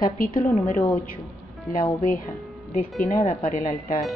Capítulo número 8. La oveja, destinada para el altar.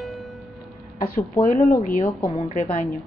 A su pueblo lo guió como un rebaño,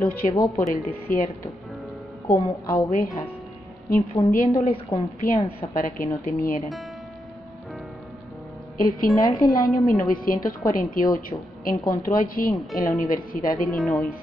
los llevó por el desierto, como a ovejas, infundiéndoles confianza para que no temieran. El final del año 1948 encontró a Jean en la Universidad de Illinois,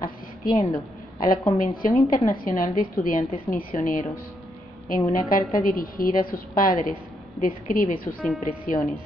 asistiendo a la Convención Internacional de Estudiantes Misioneros. En una carta dirigida a sus padres, describe sus impresiones.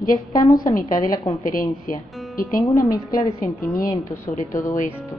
Ya estamos a mitad de la conferencia y tengo una mezcla de sentimientos sobre todo esto.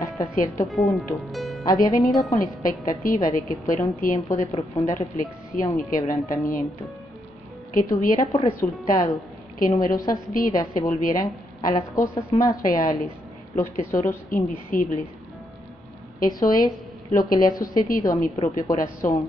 Hasta cierto punto, había venido con la expectativa de que fuera un tiempo de profunda reflexión y quebrantamiento, que tuviera por resultado que numerosas vidas se volvieran a las cosas más reales, los tesoros invisibles. Eso es lo que le ha sucedido a mi propio corazón,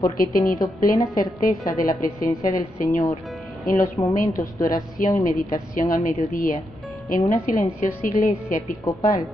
porque he tenido plena certeza de la presencia del Señor en los momentos de oración y meditación al mediodía, en una silenciosa iglesia episcopal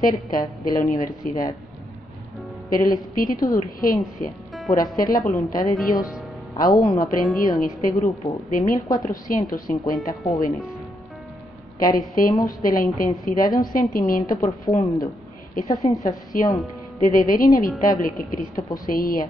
cerca de la universidad. Pero el espíritu de urgencia por hacer la voluntad de Dios aún no ha aprendido en este grupo de 1450 jóvenes. Carecemos de la intensidad de un sentimiento profundo, esa sensación de deber inevitable que Cristo poseía,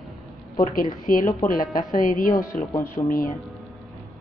porque el cielo por la casa de Dios lo consumía.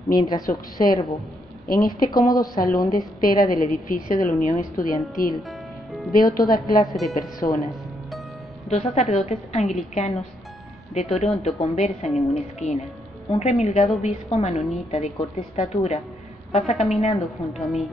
Mientras observo en este cómodo salón de espera del edificio de la Unión Estudiantil, veo toda clase de personas. Dos sacerdotes anglicanos de Toronto conversan en una esquina. Un remilgado obispo manonita de corta estatura pasa caminando junto a mí.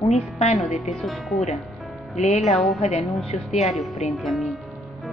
Un hispano de tez oscura lee la hoja de anuncios diarios frente a mí.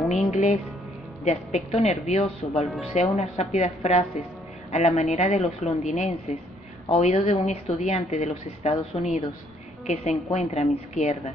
Un inglés de aspecto nervioso balbucea unas rápidas frases a la manera de los londinenses a oído de un estudiante de los Estados Unidos que se encuentra a mi izquierda.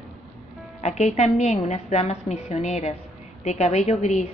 Aquí hay también unas damas misioneras de cabello gris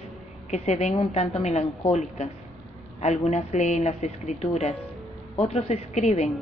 que se ven un tanto melancólicas. Algunas leen las escrituras, otros escriben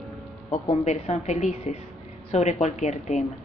o conversan felices sobre cualquier tema.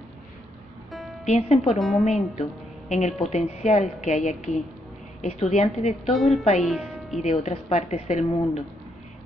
Piensen por un momento en el potencial que hay aquí, estudiantes de todo el país y de otras partes del mundo,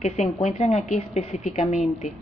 que se encuentran aquí específicamente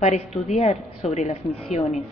para estudiar sobre las misiones.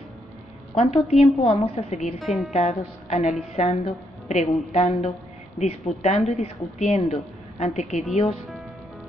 ¿Cuánto tiempo vamos a seguir sentados analizando, preguntando, disputando y discutiendo ante que Dios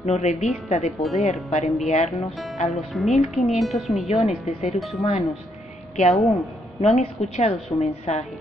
nos revista de poder para enviarnos a los 1.500 millones de seres humanos que aún no han escuchado su mensaje.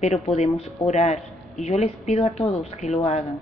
Pero podemos orar y yo les pido a todos que lo hagan.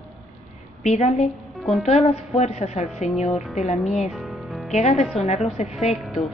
Pídanle con todas las fuerzas al Señor de la mies que haga resonar los efectos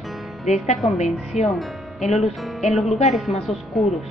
de esta convención en los, lugares más oscuros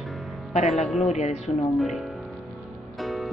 para la gloria de su nombre.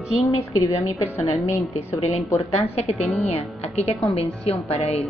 Jim me escribió a mí personalmente sobre la importancia que tenía aquella convención para él.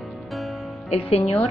El Señor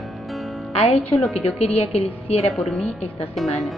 ha hecho lo que yo quería que Él hiciera por mí esta semana.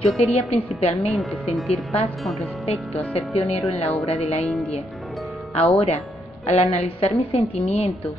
Yo quería principalmente sentir paz con respecto a ser pionero en la obra de la India. Ahora, al analizar mis sentimientos,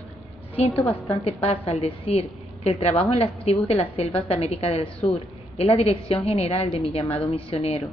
siento bastante paz al decir que el trabajo en las tribus de las selvas de América del Sur es la dirección general de mi llamado misionero.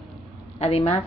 Además,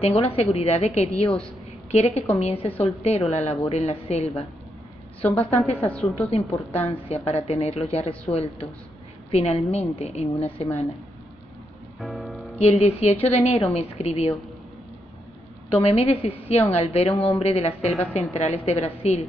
tengo la seguridad de que Dios quiere que comience soltero la labor en la selva son bastantes asuntos de importancia para tenerlos ya resueltos, finalmente en una semana. Y el 18 de enero me escribió, tomé mi decisión al ver a un hombre de las selvas centrales de Brasil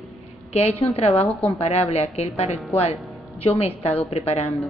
que ha hecho un trabajo comparable a aquel para el cual yo me he estado preparando.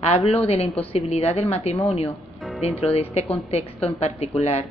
Hablo de la imposibilidad del matrimonio dentro de este contexto en particular.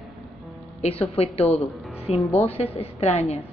Eso fue todo, sin voces extrañas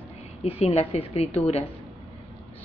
y sin las escrituras,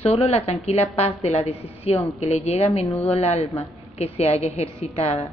Solo la tranquila paz de la decisión que le llega a menudo al alma que se haya ejercitada.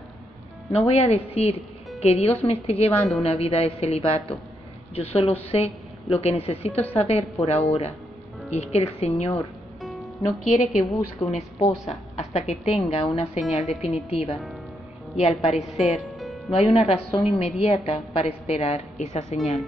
No voy a decir que Dios me esté llevando una vida de celibato. Yo solo sé lo que necesito saber por ahora, y es que el Señor no quiere que busque una esposa hasta que tenga una señal definitiva, y al parecer no hay una razón inmediata para esperar esa señal.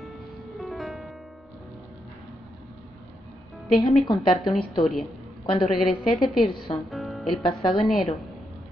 Déjame contarte una historia. Cuando regresé de Pearson el pasado enero,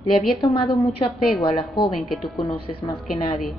le había tomado mucho apego a la joven que tú conoces más que nadie.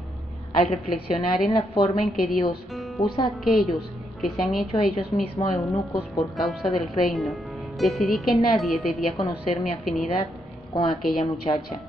Al reflexionar en la forma en que Dios usa a aquellos que se han hecho a ellos mismos eunucos por causa del reino, decidí que nadie debía conocer mi afinidad con aquella muchacha,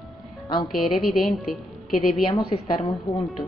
aunque era evidente que debíamos estar muy juntos.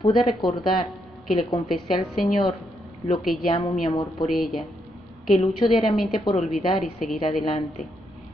Pude recordar que le confesé al Señor lo que llamo mi amor por ella, que lucho diariamente por olvidar y seguir adelante.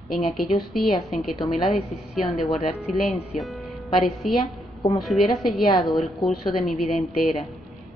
En aquellos días en que tomé la decisión de guardar silencio, parecía como si hubiera sellado el curso de mi vida entera,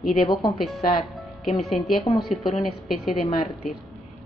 y debo confesar que me sentía como si fuera una especie de mártir.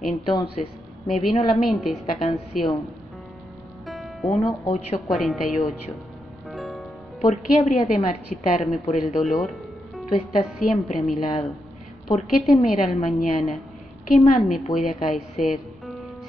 Entonces me vino a la mente esta canción 1848. ¿Por qué habría de marchitarme por el dolor? Tú estás siempre a mi lado. ¿Por qué temer al mañana? ¿Qué mal me puede acaecer?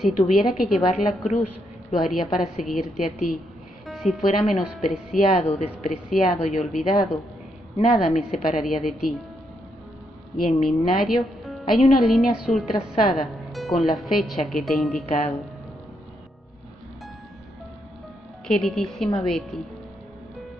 Si tuviera que llevar la cruz, lo haría para seguirte a ti. Si fuera menospreciado, despreciado y olvidado, nada me separaría de ti. Y en mi himnario hay una línea azul trazada con la fecha que te he indicado. Queridísima Betty,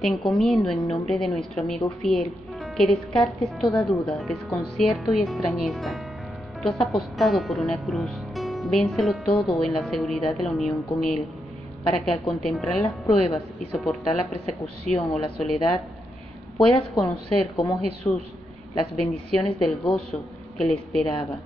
te encomiendo en nombre de nuestro amigo fiel que descartes toda duda, desconcierto y extrañeza. Tú has apostado por una cruz Vénselo todo en la seguridad de la unión con Él, para que al contemplar las pruebas y soportar la persecución o la soledad, puedas conocer como Jesús las bendiciones del gozo que le esperaba.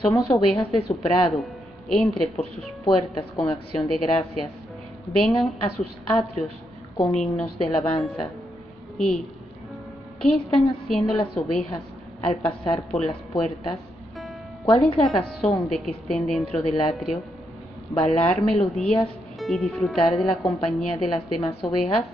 Somos ovejas de su prado, entre por sus puertas con acción de gracias, vengan a sus atrios con himnos de alabanza. ¿Y qué están haciendo las ovejas al pasar por las puertas? ¿Cuál es la razón de que estén dentro del atrio? ¿Balar melodías y disfrutar de la compañía de las demás ovejas?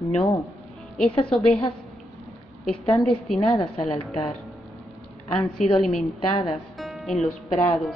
No, esas ovejas están destinadas al altar. Han sido alimentadas en los prados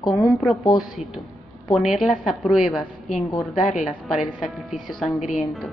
con un propósito, ponerlas a pruebas y engordarlas para el sacrificio sangriento.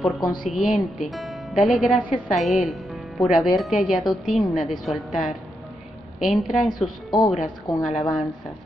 Por consiguiente, dale gracias a Él por haberte hallado digna de su altar entra en sus obras con alabanzas.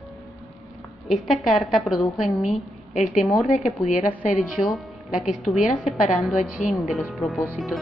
Esta carta produjo en mí el temor de que pudiera ser yo la que estuviera separando a Jim de los propósitos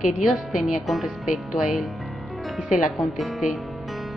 que Dios tenía con respecto a él, y se la contesté,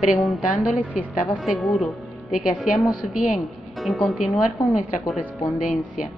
preguntándole si estaba seguro de que hacíamos bien en continuar con nuestra correspondencia.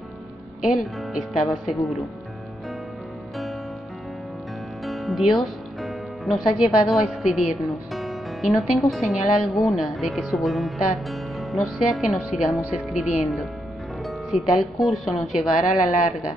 Él estaba seguro. Dios nos ha llevado a escribirnos y no tengo señal alguna de que su voluntad no sea que nos sigamos escribiendo. Si tal curso nos llevara a la larga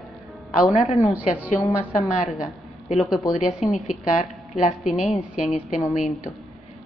a una renunciación más amarga de lo que podría significar la abstinencia en este momento,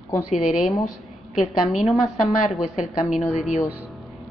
consideremos que el camino más amargo es el camino de Dios.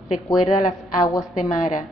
Recuerda las aguas de Mara.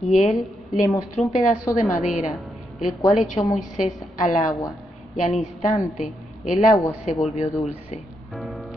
Y él le mostró un pedazo de madera, el cual echó Moisés al agua, y al instante el agua se volvió dulce.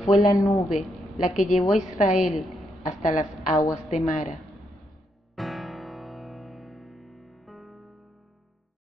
Fue la nube la que llevó a Israel hasta las aguas de Mara.